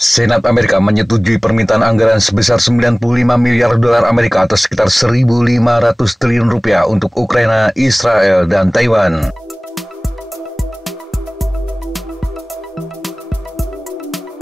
Senat Amerika menyetujui permintaan anggaran sebesar 95 miliar dolar Amerika atau sekitar 1.500 triliun rupiah untuk Ukraina, Israel, dan Taiwan.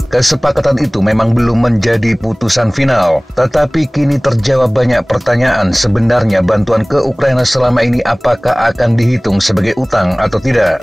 Kesepakatan itu memang belum menjadi putusan final, tetapi kini terjawab banyak pertanyaan sebenarnya bantuan ke Ukraina selama ini apakah akan dihitung sebagai utang atau tidak.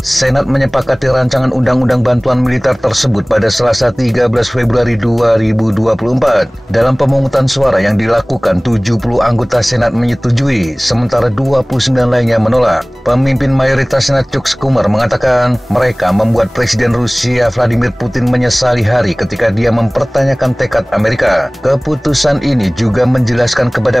Senat menyepakati rancangan Undang-Undang Bantuan Militer tersebut pada Selasa 13 Februari 2024. Dalam pemungutan suara yang dilakukan, 70 anggota Senat menyetujui, sementara 29 lainnya menolak. Pemimpin mayoritas Senat Chuck Schumer mengatakan mereka membuat Presiden Rusia Vladimir Putin menyesali hari ketika dia mempertanyakan tekad Amerika. Keputusan ini juga menjelaskan kepada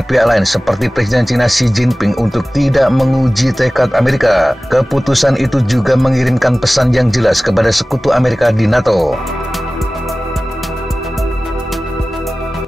pihak lain seperti Presiden China Xi Jinping untuk tidak menguji tekad Amerika. Keputusan itu juga mengirimkan pesan yang jelas kepada sekutu Amerika di NATO.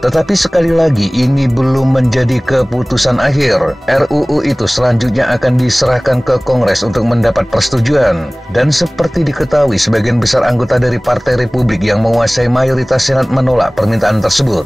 Tetapi sekali lagi ini belum menjadi keputusan akhir. RUU itu selanjutnya akan diserahkan ke Kongres untuk mendapat persetujuan. Dan seperti diketahui sebagian besar anggota dari Partai Republik yang menguasai mayoritas Senat menolak permintaan tersebut.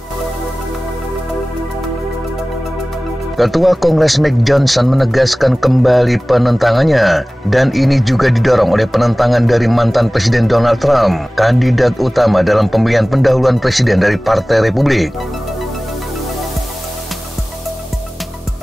Ketua Kongres Mike Johnson menegaskan kembali penentangannya dan ini juga didorong oleh penentangan dari mantan Presiden Donald Trump, kandidat utama dalam pemilihan pendahuluan presiden dari Partai Republik.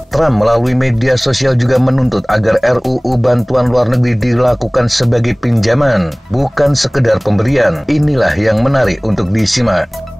Trump melalui media sosial juga menuntut agar RUU bantuan luar negeri dilakukan sebagai pinjaman, bukan sekedar pemberian. Inilah yang menarik untuk disimak.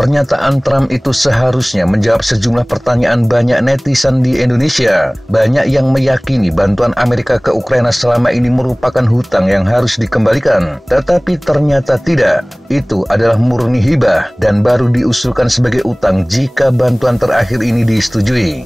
Pernyataan Trump itu seharusnya menjawab sejumlah pertanyaan banyak netizen di Indonesia. Banyak yang meyakini bantuan Amerika ke Ukraina selama ini merupakan hutang yang harus dikembalikan. Tetapi ternyata tidak. Itu adalah murni hibah dan baru diusulkan sebagai utang jika bantuan terakhir ini disetujui.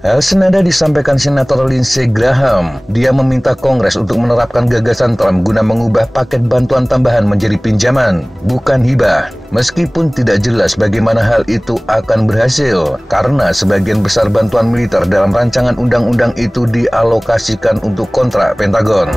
Hal senada disampaikan Senator Lindsey Graham. Dia meminta Kongres untuk menerapkan gagasan Trump guna mengubah paket bantuan tambahan menjadi pinjaman, bukan hibah. Meskipun tidak jelas bagaimana hal itu akan berhasil, karena sebagian besar bantuan militer dalam rancangan undang-undang itu dialokasikan untuk kontrak Pentagon.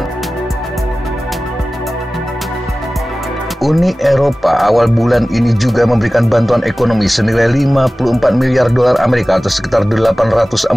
Uni Eropa awal bulan ini juga memberikan bantuan ekonomi senilai 54 miliar dolar Amerika atau sekitar 846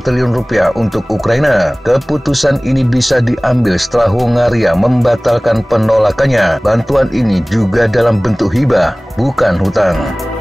triliun rupiah untuk Ukraina. Keputusan ini bisa diambil setelah Hungaria membatalkan penolakannya. Bantuan ini juga dalam bentuk hibah, bukan hutang.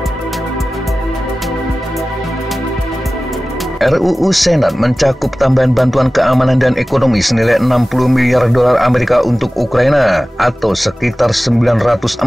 RUU Senat mencakup tambahan bantuan keamanan dan ekonomi senilai 60 miliar dolar Amerika untuk Ukraina atau sekitar 940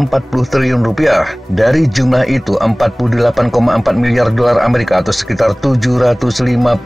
triliun rupiah. Dari jumlah itu 48,4 miliar dolar Amerika atau sekitar 758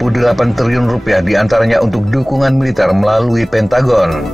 triliun rupiah di antaranya untuk dukungan militer melalui Pentagon.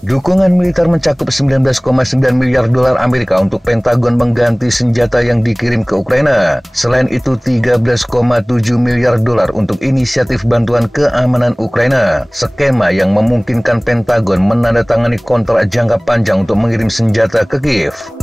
Dukungan militer mencakup 19,9 miliar dolar Amerika untuk Pentagon mengganti senjata yang dikirim ke Ukraina. Selain itu 13,7 miliar dolar untuk inisiatif bantuan keamanan Ukraina. Skema yang memungkinkan Pentagon menandatangani kontrak jangka panjang untuk mengirim senjata ke Kiev.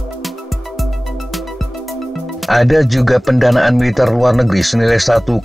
Ada juga pendanaan militer luar negeri senilai 1,6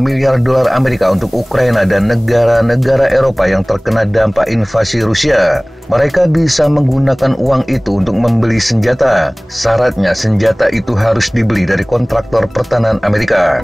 miliar dolar Amerika untuk Ukraina dan negara-negara Eropa yang terkena dampak invasi Rusia. Mereka bisa menggunakan uang itu untuk membeli senjata. Syaratnya senjata itu harus dibeli dari kontraktor pertahanan Amerika.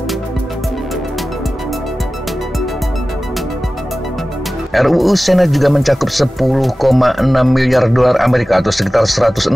RUU Senat juga mencakup 10,6 miliar dolar Amerika atau sekitar 166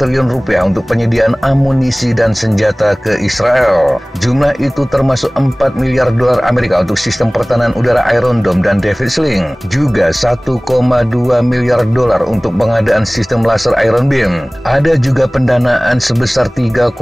triliun rupiah untuk penyediaan amunisi dan senjata ke Israel. Jumlah itu termasuk 4 miliar dolar Amerika untuk sistem pertahanan udara Iron Dome dan David Sling. Juga 1,2 miliar dolar untuk pengadaan sistem laser Iron Beam. Ada juga pendanaan sebesar 3,5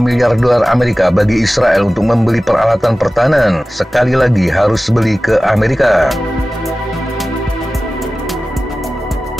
miliar dolar Amerika bagi Israel untuk membeli peralatan pertahanan. Sekali lagi harus beli ke Amerika.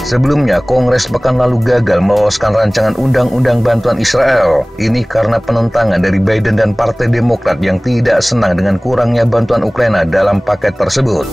Sebelumnya, Kongres pekan lalu gagal meloloskan rancangan undang-undang bantuan Israel. Ini karena penentangan dari Biden dan Partai Demokrat yang tidak senang dengan kurangnya bantuan Ukraina dalam paket tersebut.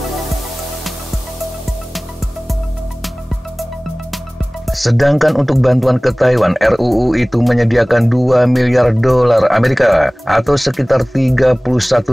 Sedangkan untuk bantuan ke Taiwan, RUU itu menyediakan 2 miliar dolar Amerika atau sekitar 31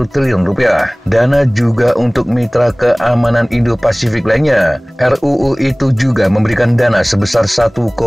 triliun rupiah. Dana juga untuk mitra keamanan Indo-Pasifik lainnya. RUU itu juga memberikan dana sebesar 1,9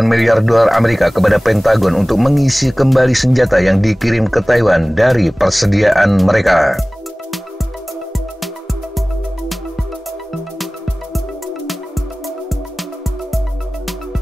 miliar dolar Amerika kepada Pentagon untuk mengisi kembali senjata yang dikirim ke Taiwan dari persediaan mereka.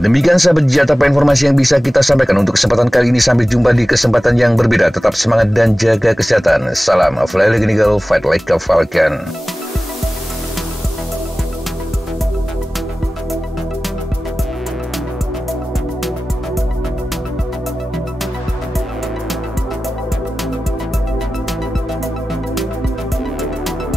Demikian sahabat apa informasi yang bisa kita sampaikan untuk kesempatan kali ini. Sampai jumpa di kesempatan yang berbeda. Tetap semangat dan jaga kesehatan. Salam Fly Like Eagle, Fight Like a Falcon.